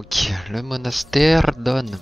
Donc, le monastère donne.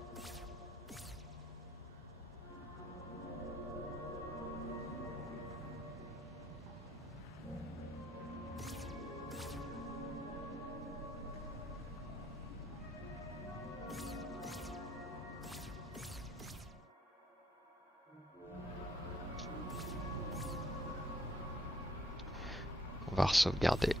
On va sauvegarder.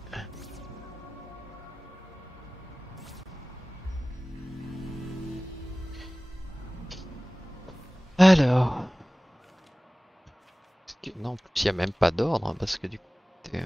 Que- Non, en plus, il n'y a même pas d'ordre, hein, parce que du coup, t'es-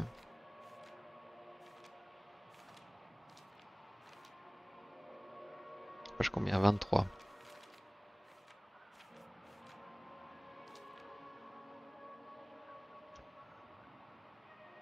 Page combien 23.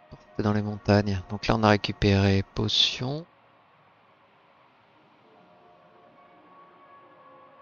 Portée dans les montagnes. Donc là, on a récupéré potion.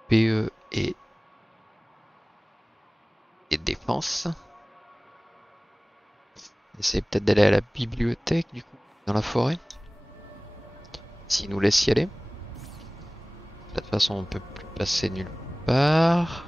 PE et et défense. Essayer peut-être d'aller à la bibliothèque du coup, dans la forêt. S'il nous laisse y aller. De toute façon, on peut plus passer nulle part.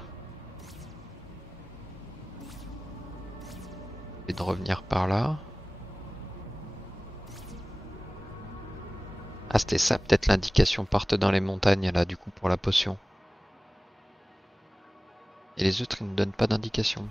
Et de revenir par là. Ah, c'était ça, peut-être l'indication parte dans les montagnes là, du coup, pour la potion. Et les autres, ils ne donnent pas d'indication.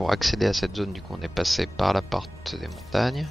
Pour accéder à cette zone, du coup, on est passé par la porte des montagnes.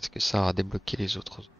Est-ce que ça aura débloqué les autres zones?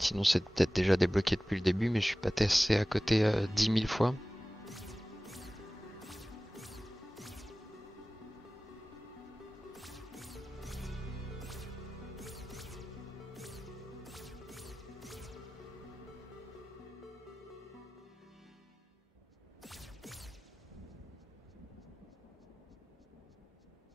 Sinon, c'est peut-être déjà débloqué depuis le début, mais je suis pas testé à côté euh, 10 000 fois.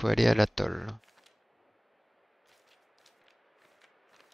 Faut aller à l'atoll.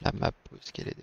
La map, où est-ce qu'elle est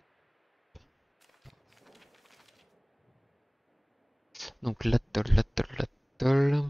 Donc l'atoll, l'atoll, l'atoll.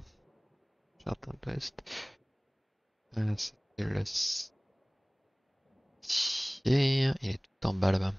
Jardin. Euh, C'était le. Il est tout en bas là-bas.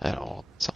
Alors, ça.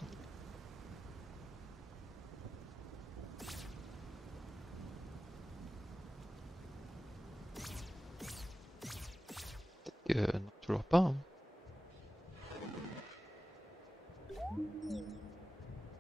Que non, toujours pas. hein.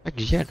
Ah, j'y aille.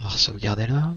On va sauvegarder là.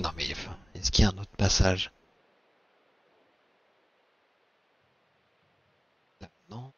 Non mais enfin, est-ce qu'il y a un autre passage Là, non.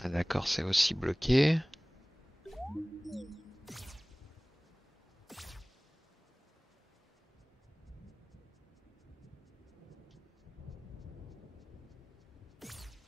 Ah, D'accord, c'est aussi bloqué.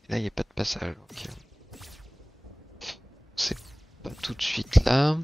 Là, il n'y a pas de passage. C'est pas tout de suite là.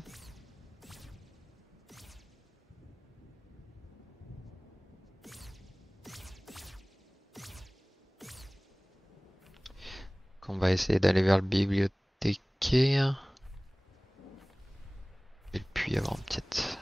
On va essayer d'aller vers le Et puis avant peut-être.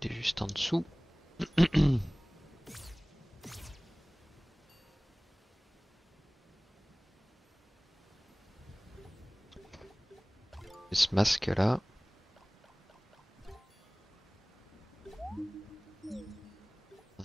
Il est juste en dessous. Ce masque là.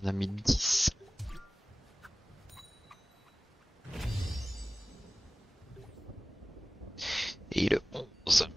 en Et le 11.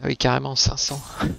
Ah oui, carrément 500.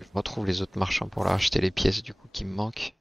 Je retrouve les autres marchands pour leur acheter les pièces du coup qui me manquent.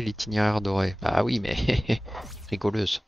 L'itinéraire doré. Ah oui, mais rigoleuse.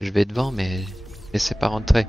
Je vais devant, mais laissez pas rentrer.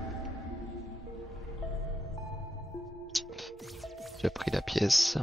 J'ai pris la pièce.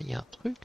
Il y a un truc.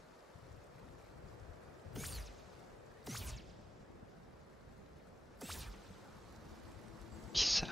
Qui ça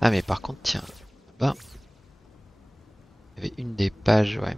Ah mais par contre tiens, là-bas. Il y avait une des pages, ouais.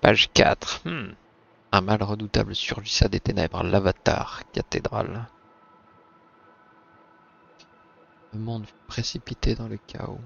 Page 4. Hmm. Un mal redoutable surgissa des ténèbres, l'avatar, cathédrale. Le monde précipité dans le chaos.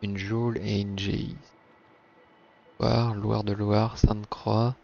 Une geôle et une géise. Loire, Loire de Loire, Sainte-Croix,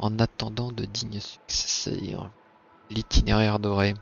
en attendant de dignes successeurs. L'itinéraire doré.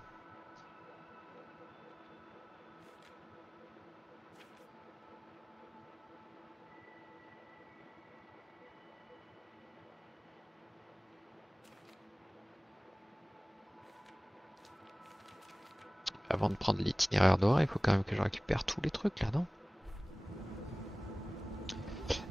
Avant de prendre l'itinéraire doré, il faut quand même que je récupère tous les trucs là, non?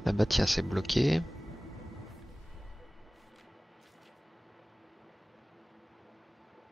Là-bas, tiens, c'est bloqué.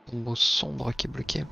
Tombeau sombre qui est bloqué.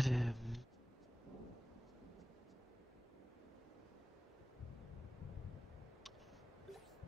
Euh,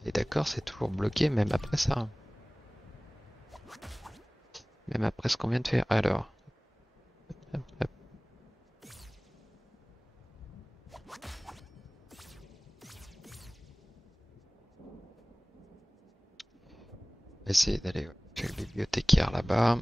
Et d'accord, c'est toujours bloqué, même après ça. Après ce qu'on vient de faire. Alors. Hop, essayer d'aller chez le bibliothécaire là-bas.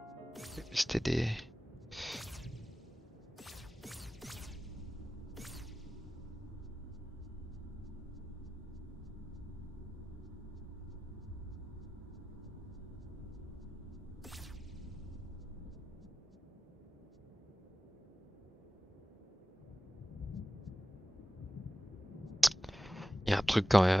Truc quand même.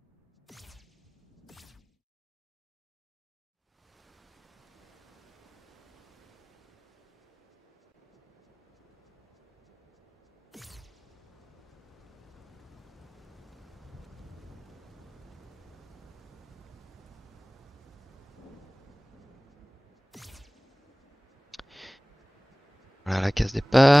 Voilà la case départ.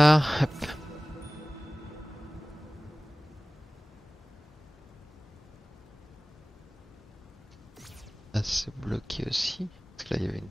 Ah, c'est bloqué aussi. Parce que là, il y avait une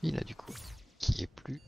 fille là du coup qui est plus.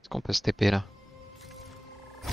Est-ce qu'on peut se TP là?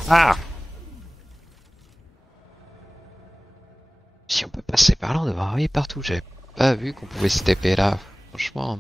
Ah Si on peut passer par là, on devrait arriver partout. J'avais pas vu qu'on pouvait se TP là. Franchement.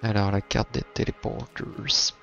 Alors la carte des téléporters.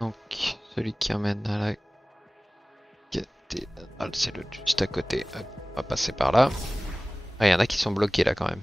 Donc celui qui emmène à la c'est le juste à côté. on va passer par là. Ah, il y en a qui sont bloqués là quand même.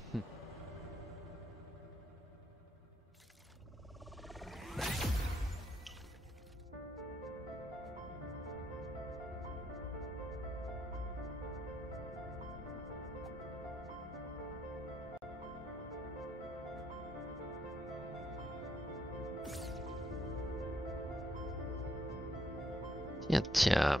Tiens.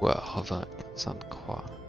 Wow, 20, 23.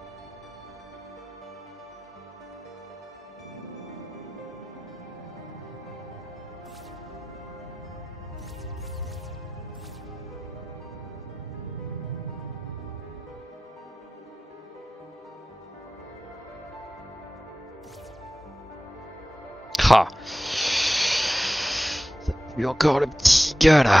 Encore le petit gars là.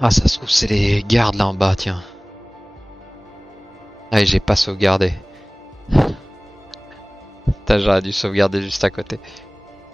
Ah ça se trouve c'est les gardes là en bas tiens. Ah j'ai pas sauvegardé. T'as j'aurais dû sauvegarder juste à côté.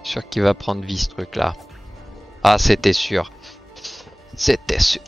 Sûr qu'il va prendre vie ce truc là. Ah c'était sûr. C'était sûr.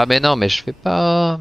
Ah mais non, mais je fais pas...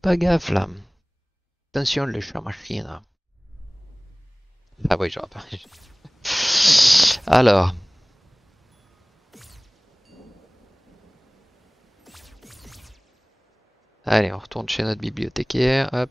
Pas gaffe là. Attention le chat machine. Ah oui, j'aurais pas... Alors... Allez, on retourne chez notre bibliothécaire. Hop.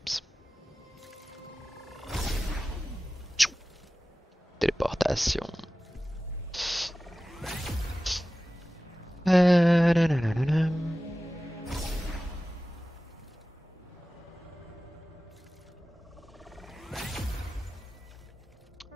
Téléportation.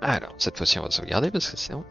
Alors, cette fois-ci, on va sauvegarder parce que sinon,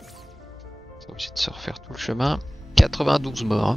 on va obligé de se refaire tout le chemin. 92 morts.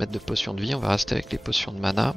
Mettre de potions de vie, on va rester avec les potions de mana.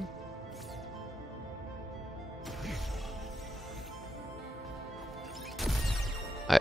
Ouais.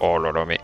Oh là là, mais...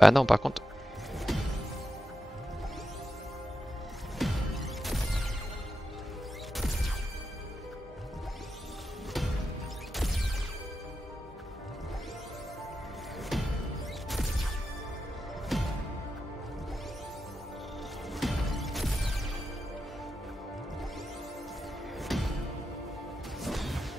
Ah non, par contre...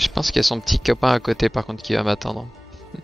Je pense qu'il y a son petit copain à côté par contre qui va m'attendre.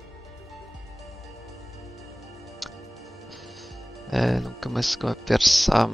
Euh, donc comment est-ce qu'on va faire ça?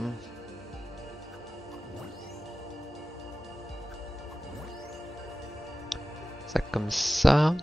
Ça comme ça.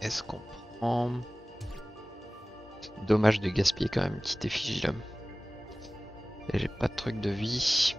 Est-ce qu'on prend... Dommage de gaspiller quand même une petite effigie là. Et j'ai pas de truc de vie.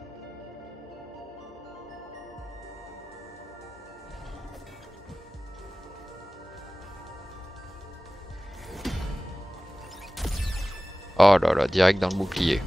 Oh là là, direct dans le bouclier.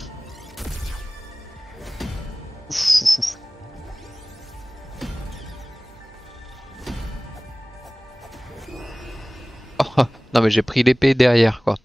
Oh, non mais j'ai pris l'épée derrière quoi.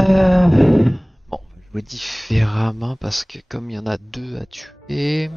Euh, bon, je vais différemment parce que comme il y en a deux à tuer...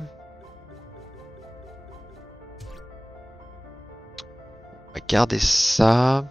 On va garder ça.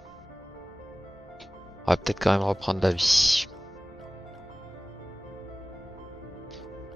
On va peut-être quand même reprendre la vie.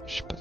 Je sais pas.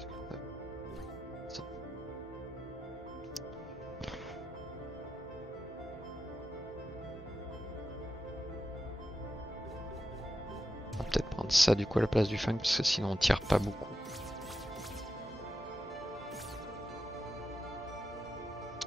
On va peut-être prendre ça du coup à la place du fang parce que sinon on tire pas beaucoup.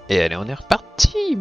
Et allez, on est reparti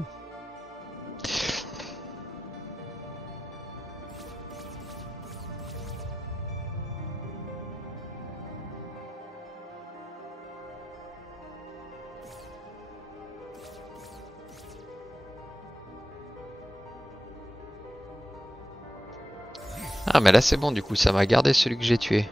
Ah mais là c'est bon du coup ça m'a gardé celui que j'ai tué.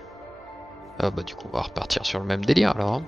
Ah bah du coup on va repartir sur le même délire alors. hein.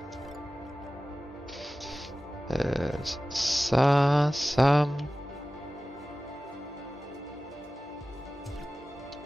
Euh, ça, ça.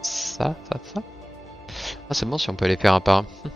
Ça, ça, ça. Ah c'est bon si on peut les faire un par un.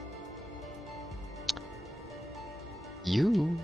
You.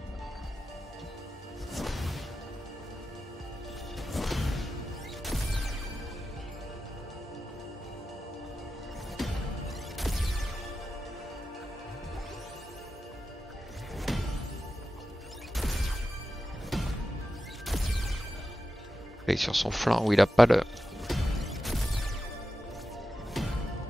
Sur son flanc où il a pas le.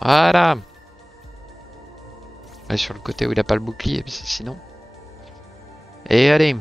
Voilà. Et sur le côté où il a pas le bouclier, sinon. Et allez.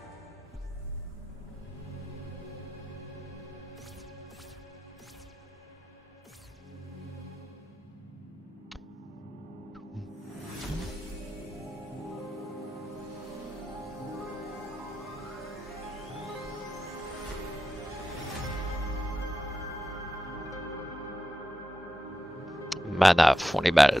Font les balles.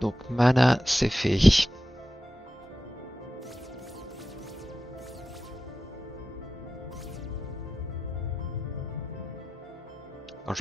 Donc mana c'est fait.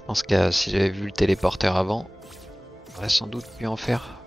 Je pense que si j'avais vu le téléporteur avant, j'aurais sans doute pu en faire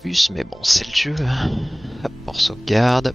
plus, mais bon, c'est le jeu. hein. Hop, sauvegarde.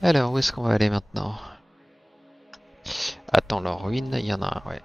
Alors, où est-ce qu'on va aller maintenant? Attends, leur ruine, il y en a un, ouais.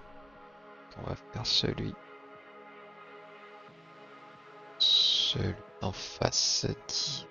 Va faire celui. Celui en face dit.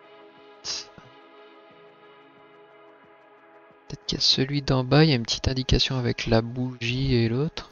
Peut-être qu'il y a celui d'en bas, il y a une petite indication avec la bougie et l'autre.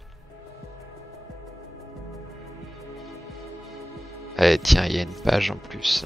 Eh tiens, il y a une page en plus.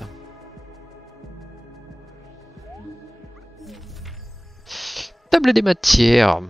Table des matières.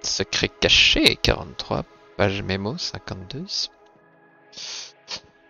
Secret caché, 43. Page mémo, 52.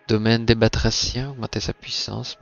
Domaine des batraciens, augmenter sa puissance.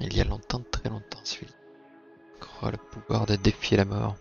Il y a longtemps, très longtemps, celui croit le pouvoir de défier la mort.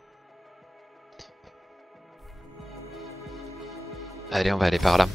Allez, on va aller par là.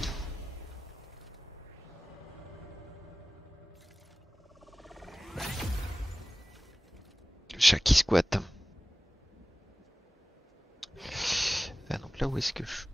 Est-ce que je...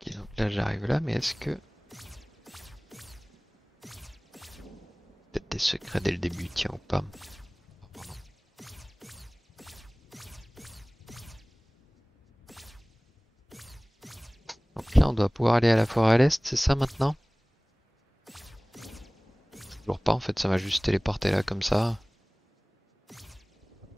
Ok, donc là, j'arrive là, mais est-ce que... Peut-être des secrets dès le début, tiens, ou pas. on doit pouvoir aller à la forêt à l'est, c'est ça maintenant? Toujours pas en fait, ça m'a juste téléporté là comme ça.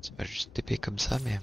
Ça m'a juste TP comme ça mais...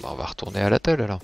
Bah, on va retourner à l'atoll alors.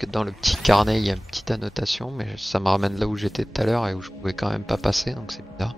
Que dans le petit carnet, il y a une petite annotation, mais ça me ramène là où j'étais tout à l'heure et où je pouvais quand même pas passer, donc c'est bizarre.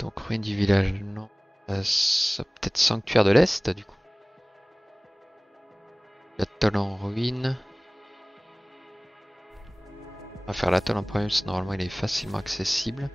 Donc ruine du village, non. Euh, Peut-être sanctuaire de l'Est du coup. L'atoll en ruine. On va faire l'atoll en premier parce que normalement il est facilement accessible.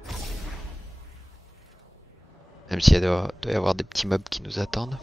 Même s'il doit, doit y avoir des petits mobs qui nous attendent.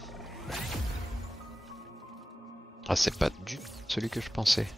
Ah c'est pas du celui que je pensais.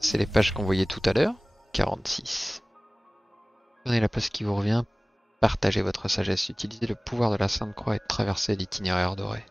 C'est les pages qu'on voyait tout à l'heure. 46. Prenez la place qui vous revient. Partagez votre sagesse. Utilisez le pouvoir de la Sainte Croix et traversez l'itinéraire doré.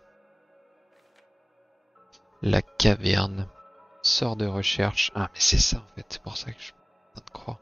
La caverne. Sort de recherche. Ah, mais c'est ça en fait. C'est pour ça que je Croix.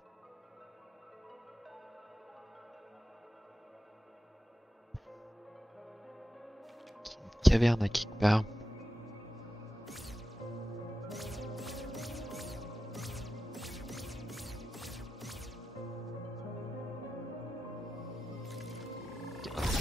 Une caverne à quelque part.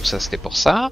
Ça c'était pour ça.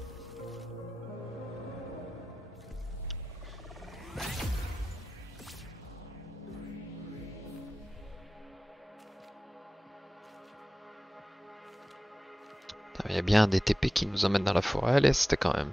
Bien des TP qui nous emmènent dans la forêt à l'est quand même.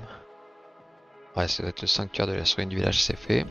Ouais, ça doit être le sanctuaire de la ruine du village, c'est fait.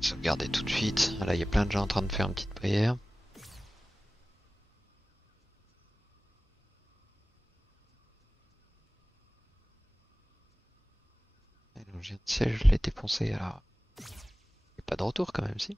Sauvegarder tout de suite. Là, il y a plein de gens en train de faire une petite prière. Et de siège, je l'ai défoncé alors. Il n'y a pas de retour quand même, si.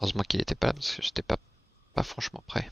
Heureusement qu'il était pas là parce que j'étais pas, pas franchement prêt.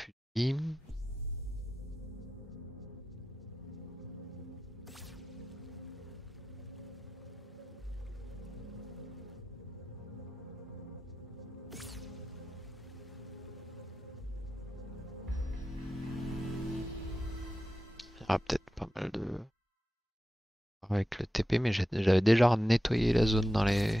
La zone dans les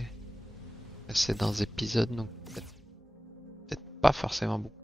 précédents épisodes, donc peut-être peut-être pas forcément beaucoup.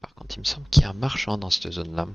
Par contre, il me semble qu'il y a un marchand dans cette zone-là.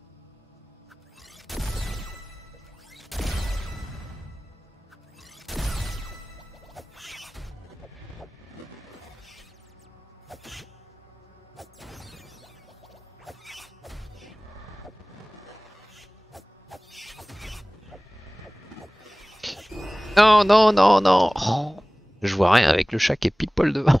Non, non, non. Oh. Je vois rien avec le chat qui est devant.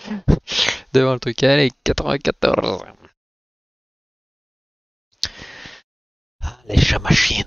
devant le truc. Allez, 94. Ah, les chats machines.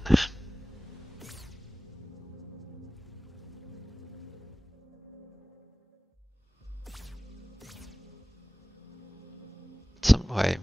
Ouais.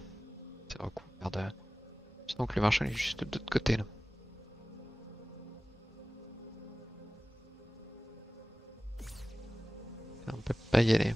C'est recouvert de... Donc le marchand est juste de l'autre côté là. pas y aller.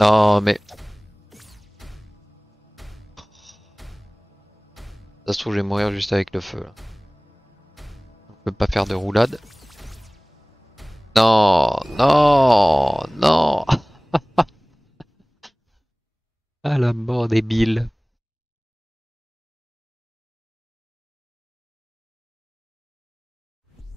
Non, mais. Ça se trouve, je vais mourir juste avec le feu. Pas faire de roulade. Non, non, non. à la mort débile.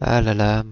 Ah là là.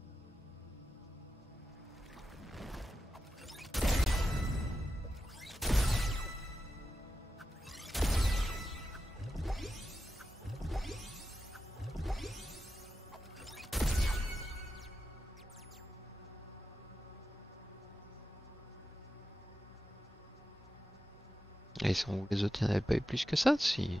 Et sont où les autres Il n'y en avait pas eu plus que ça si.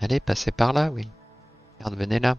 Allez, passez par là, oui. Regarde, venez là.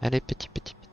Allez, petit, petit, petit.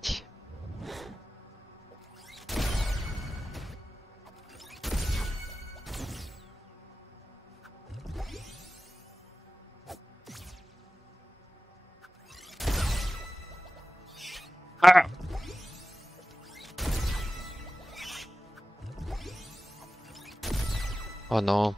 Oh non.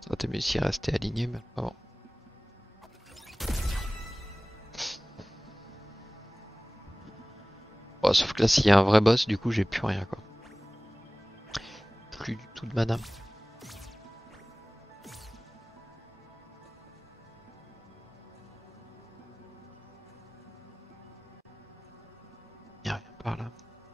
Ça aurait été mieux restait aligné, mais bon. Bon, sauf que là, s'il y a un vrai boss, du coup, j'ai plus rien, quoi. Plus du tout de mana.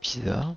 Bizarre.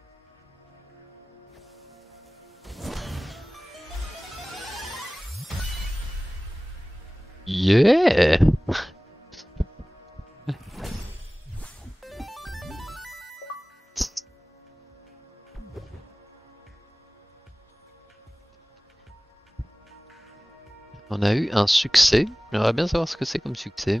Un succès. J'aimerais bien savoir ce que c'est comme succès.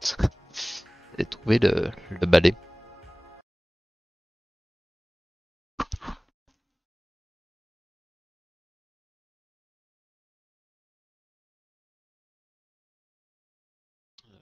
J'ai trouvé le, le balai.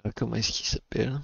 Euh, Comment est-ce qu'il s'appelle?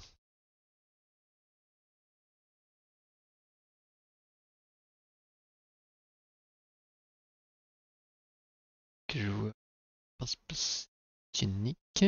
Unique.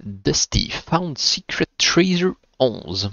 Dusty Found Secret Treasure 11.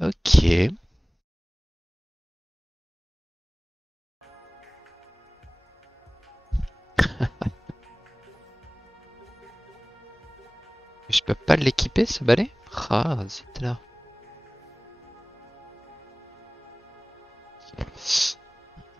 Ok. Je peux pas l'équiper ce balai? Ah, c'est là.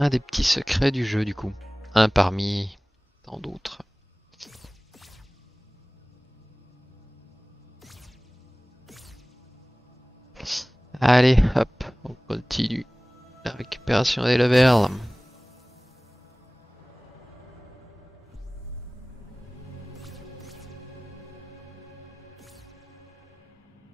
Un des petits secrets du jeu du coup. Un parmi d'autres. Allez, hop, on continue la récupération des levels.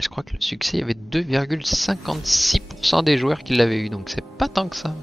Je crois que le succès, il y avait 2,56% des joueurs qui l'avaient eu, donc c'est pas tant que ça.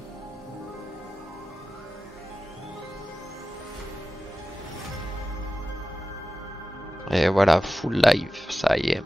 Et voilà, full live, ça y est.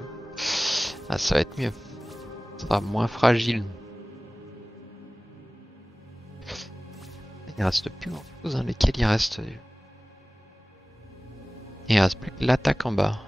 Ah, ça va être mieux. Ça sera moins fragile. Il reste plus grand chose, hein, lesquels il reste. Il reste plus que l'attaque en bas.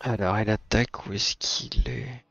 Alors, elle attaque, où est-ce qu'il est?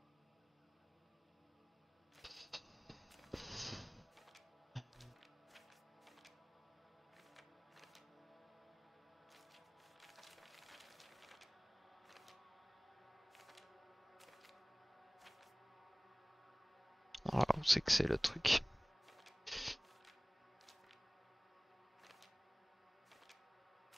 Voilà, on sait que c'est le truc.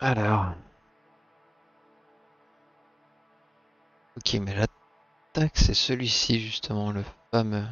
Alors. Ok, mais l'attaque, c'est celui-ci, justement, le fameux.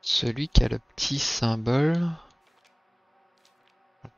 Celui qui a le petit symbole.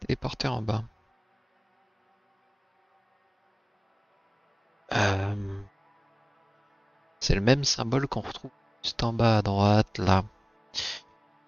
Téléporter en bas. Euh, C'est le même symbole qu'on retrouve juste en bas à droite, là,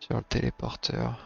sur le téléporteur.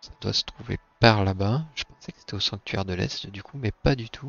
Ça doit se trouver par là-bas. Je pensais que c'était au sanctuaire de l'Est, du coup, mais pas du tout.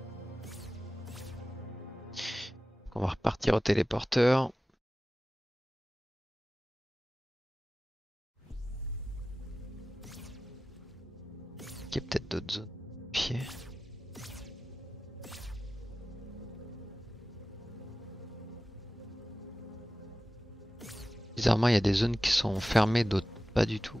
Fermées, d'autres pas du tout.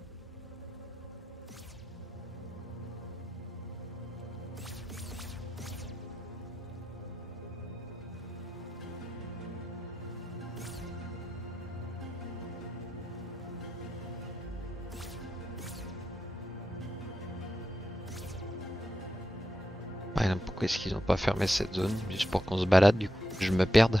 Pourquoi est-ce qu'ils ont pas fermé cette zone? Juste pour qu'on se balade, du coup, je me perde.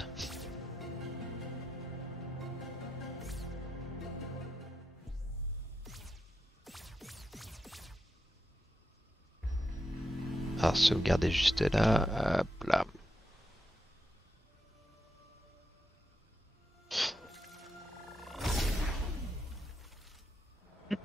Alors, sauvegarder juste là. Hop là.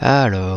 Alors.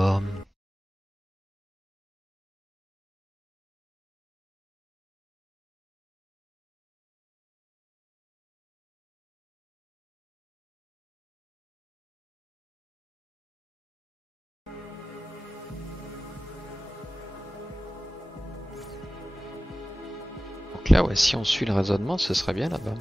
Si on suit le raisonnement, ce serait bien là-bas.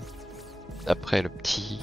D'après le petit...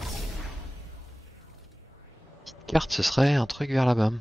Petite carte, ce serait un truc vers là-bas.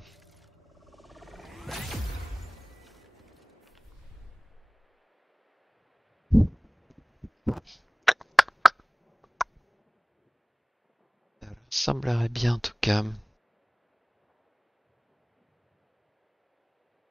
Ça semblerait bien en tout cas. En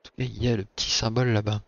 tout cas, il y a le petit symbole là-bas.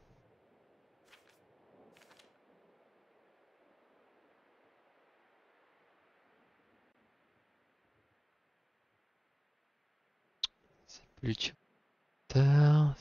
Il me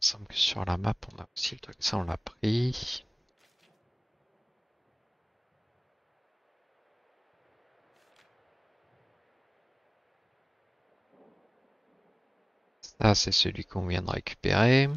semble que sur la map on a aussi le truc, ça on l'a pris. Ça, c'est celui qu'on vient de récupérer.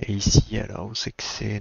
Et ici, alors, où c'est que c'est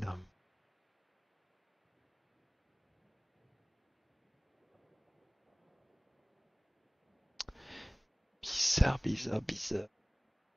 Bizarre, bizarre, bizarre.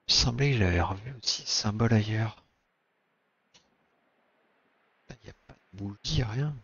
Il semblait que j'avais revu aussi ce symbole ailleurs. Il n'y a pas de bougie, rien.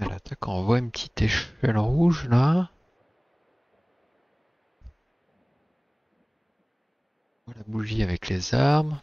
Elle attaque, on voit une petite échelle rouge là. On voit la bougie avec les armes.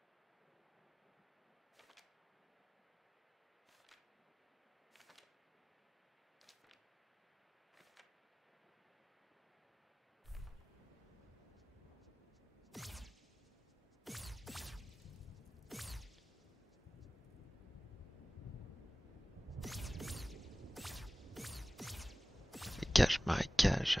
Marécage, marécage.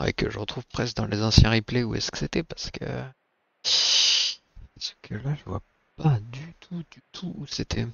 Ouais, que je retrouve presque dans les anciens replays où est-ce que c'était parce que. Parce que là, je vois pas du tout, du tout où c'était.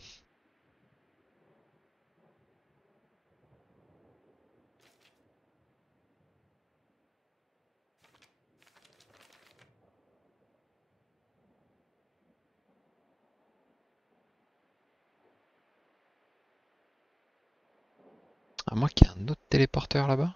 À moins qu'il y ait un autre téléporteur là-bas.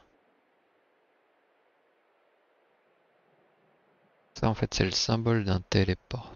En fait c'est le symbole d'un téléporteur.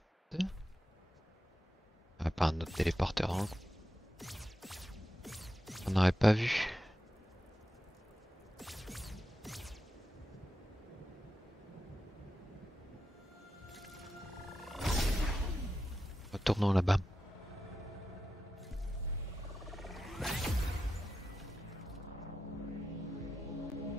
Ah, pas un autre téléporteur. Hein. On n'aurait pas vu. Retournons là-bas.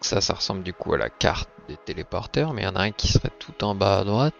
Ça, ça ressemble du coup à la carte des téléporteurs, mais il y en a un qui serait tout en bas à droite.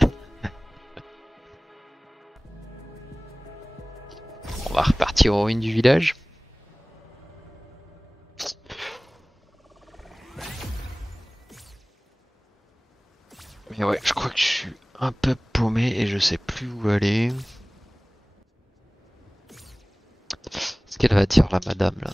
On va repartir aux ruines du village. Où aller. Ce qu'elle va dire la madame là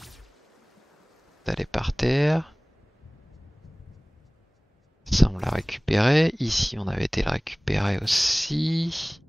D'aller par terre? Ça on l'a récupéré. Ici on avait été le récupérer aussi.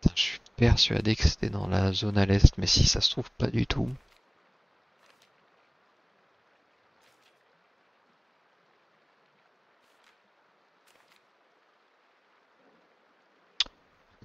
Putain, je suis persuadé que c'était dans la zone à l'est, mais si ça se trouve pas du tout.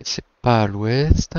C'est pas à l'ouest.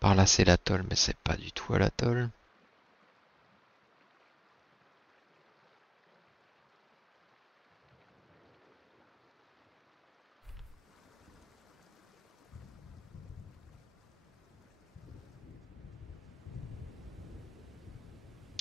Par là c'est l'atoll, mais c'est pas du tout à l'atoll.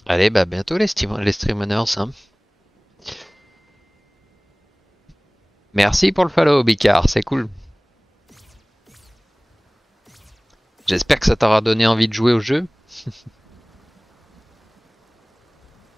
Allez, bah bientôt les, stream les streamers. Hein. Merci pour le follow, Bicard, c'est cool. J'espère que ça t'aura donné envie de jouer au jeu.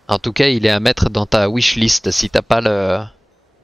en tout cas, il est à mettre dans ta wishlist. Si t'as pas le,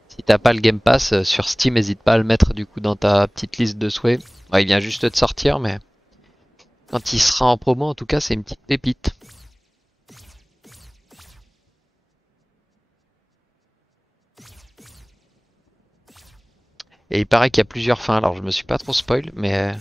si t'as pas le Game Pass euh, sur Steam, n'hésite pas à le mettre du coup dans ta petite liste de souhaits. il vient juste de sortir, mais quand il sera en promo, en tout cas, c'est une petite pépite. Et il paraît qu'il y a plusieurs fins. Alors je me suis pas trop spoil, mais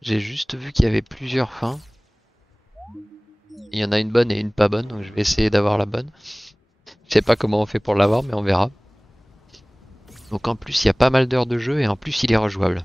j'ai juste vu qu'il y avait plusieurs fins. Il y en a une bonne et une pas bonne, donc je vais essayer d'avoir la bonne. Je sais pas comment on fait pour l'avoir, mais on verra. Donc en plus, il y a pas mal d'heures de jeu et en plus, il est rejouable.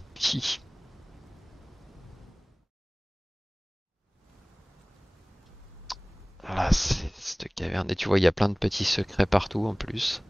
Voilà, c'est cette caverne. Et tu vois, il y a plein de petits secrets partout en plus.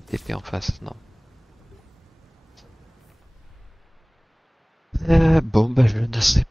TP en face, non. Euh, bon, bah je ne sais pas.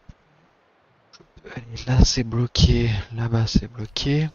Là, c'est bloqué. Là-bas, c'est bloqué.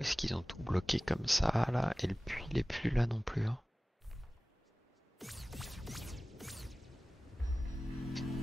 Est-ce qu'ils ont tout bloqué comme ça là? Et le puits il est plus là non plus. Hein.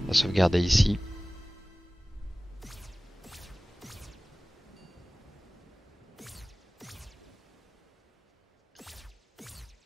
On va sauvegarder ici.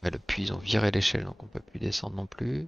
Le puits, ils ont viré l'échelle, donc on peut plus descendre non plus.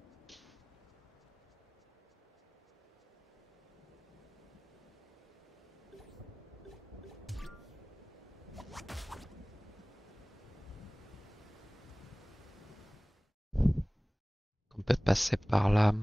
On peut passer par là.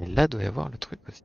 Et là doit y avoir le truc aussi.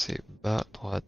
C'est bas, droite.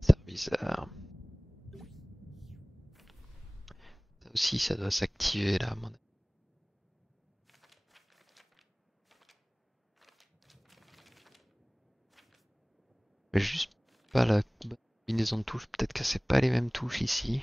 C'est bizarre. Ça aussi, ça doit s'activer là, mon juste pas la combinaison de touches. Peut-être que c'est pas les mêmes touches ici.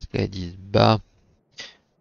Parce qu'elles disent bas,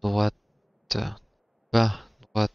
droite, bas, droite,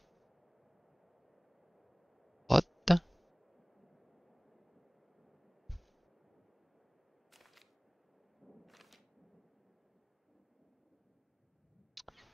droite.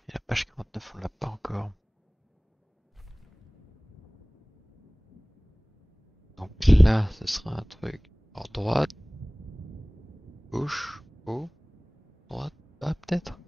Et la page 49, on l'a pas encore. Donc là, ce sera un truc en droite, gauche, haut, droite, bas peut-être.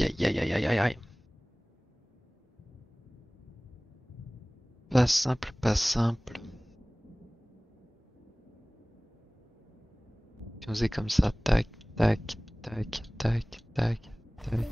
Aïe aïe aïe aïe aïe aïe. Pas simple, pas simple. Si comme ça, tac, tac, tac, tac, tac, tac.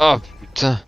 Oh putain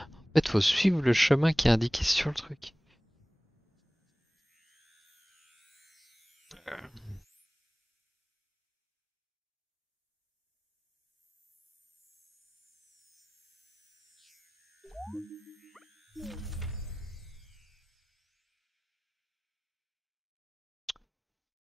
En fait, faut suivre le chemin qui est indiqué sur le truc.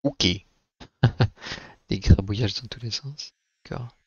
Ok. Des grabouillages dans tous les sens. D'accord.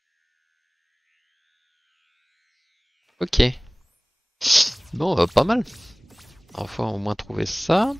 Ok. Bon, euh, pas mal. Enfin, au moins trouver ça.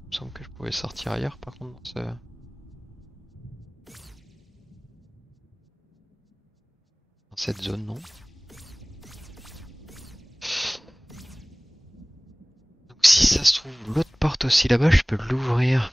Il me semble que je pouvais sortir ailleurs par contre. Dans cette zone, non si ça se l'autre porte aussi là-bas, je peux l'ouvrir.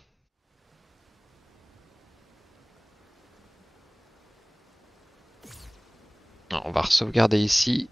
On va sauvegarder ici.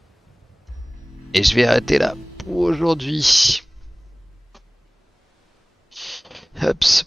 Et je vais arrêter là pour aujourd'hui.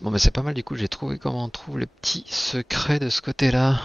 Bon, mais c'est pas mal du coup, j'ai trouvé comment on trouve les petits secrets de ce côté-là.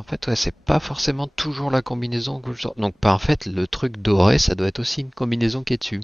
En fait, ouais, c'est pas forcément toujours la combinaison que je sors. Donc, pas en fait, le truc doré, ça doit être aussi une combinaison qui est dessus.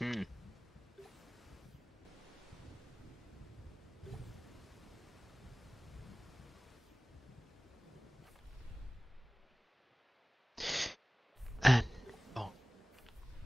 Hmm. Ah, bon.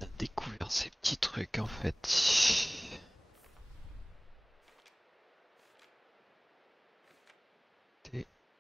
On a découvert ces petits trucs en fait.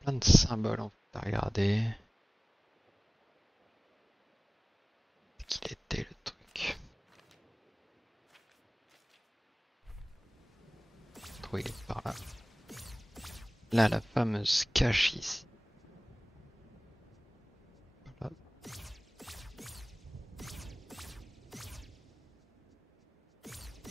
Plein de symboles en fait regarder. Qu'il était le truc. Trouvé par là. Là, la fameuse cache ici.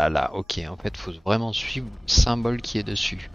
Voilà là, ok, en fait, faut vraiment suivre le symbole qui est dessus.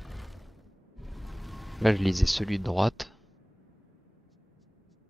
Là, je lisais celui de droite.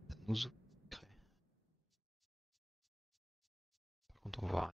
Ça nous. Par contre, on voit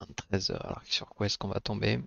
un trésor. Alors, sur quoi est-ce qu'on va tomber?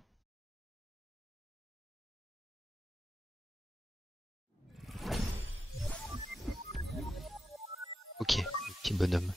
Ok, petit bonhomme.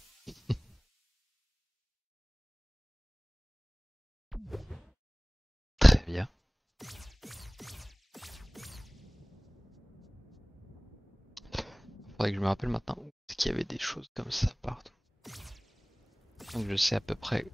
Que je me rappelle maintenant est-ce qu'il y avait des choses comme ça partout. Donc je sais à peu près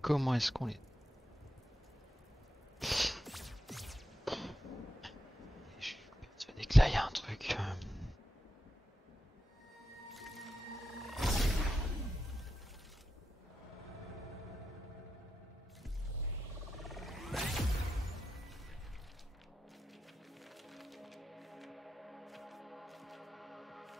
comment est-ce qu'on les...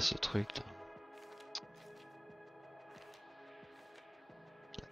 ce truc là.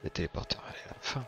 Des téléporteurs, est à la fin.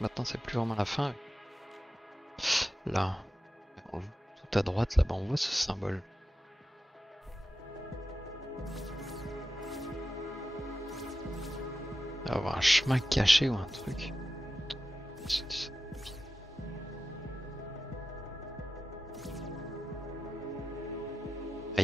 Maintenant, c'est plus vraiment la fin. Là, tout à droite, là-bas, on voit ce symbole. Il va y avoir un chemin caché ou un truc.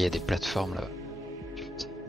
Y a des plateformes là.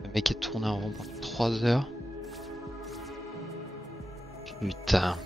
Le mec est tourné en rond pendant 3 heures. Putain.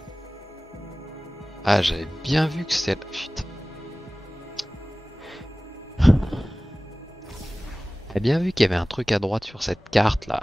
Ah, j'avais bien vu que c'était... Putain. J'avais bien vu qu'il y avait un truc à droite sur cette carte là.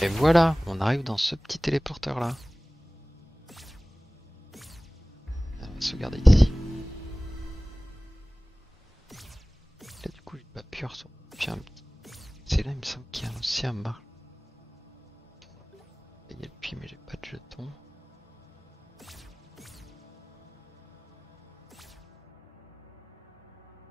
Et voilà, on arrive dans ce petit téléporteur là. On va sauvegarder ici. C'est là il me semble qu'il y a aussi un marche. Il y a le puits mais j'ai pas de jeton.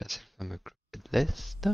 Là c'est le fameux clocher de l'Est.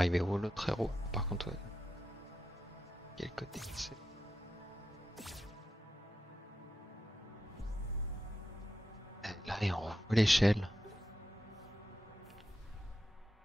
Arriver où l'autre héros. Par contre, ouais. quel côté c'est? Là, et on voit l'échelle.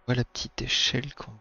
On la petite échelle qu'on.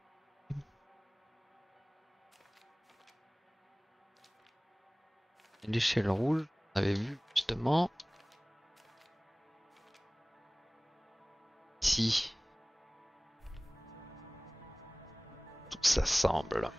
L'échelle rouge, on avait vu justement. Ici. Ça semble.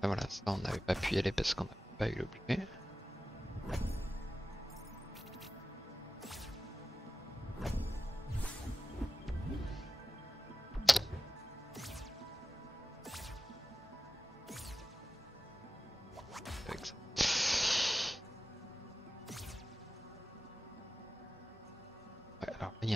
Ah, voilà, ça on n'avait pas pu y aller parce qu'on n'a pas eu le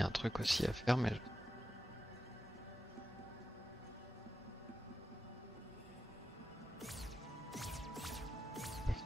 un truc aussi à faire, mais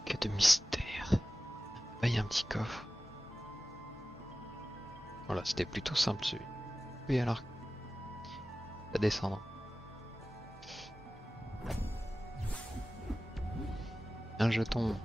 Que de mystère. Là, il y a un petit coffre. Voilà, c'était plutôt simple celui. Oui, alors. À descendre. Un jeton.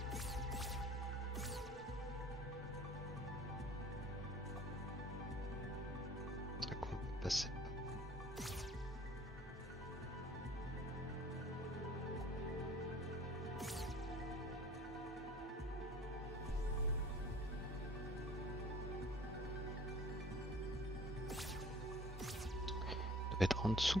Dessous.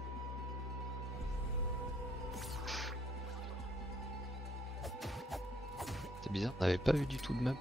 C'est bizarre, on n'avait pas vu du tout de map.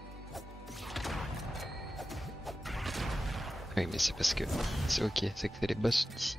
Oui, mais c'est parce que c'est ok, c'est que c'est les boss d'ici.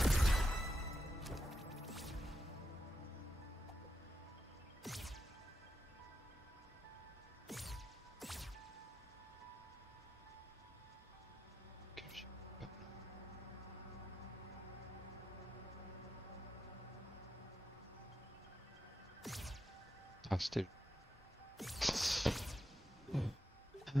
Et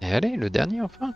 allez, le dernier enfin.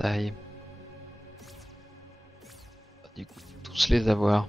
Ça. Du coup, tous les avoir.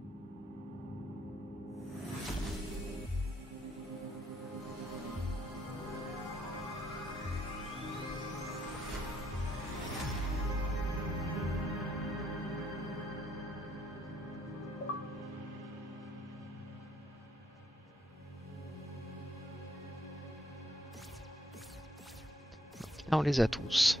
Les a tous.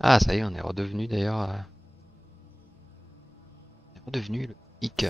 Ah, ça y est, on est redevenu d'ailleurs. euh, On est redevenu le hic.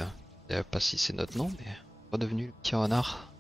Sais pas si c'est notre nom, mais redevenu le petit renard.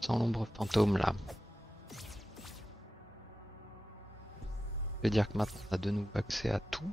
Sans l'ombre fantôme là. Je veux dire que maintenant on a de nouveau accès à tout.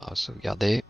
On va sauvegarder.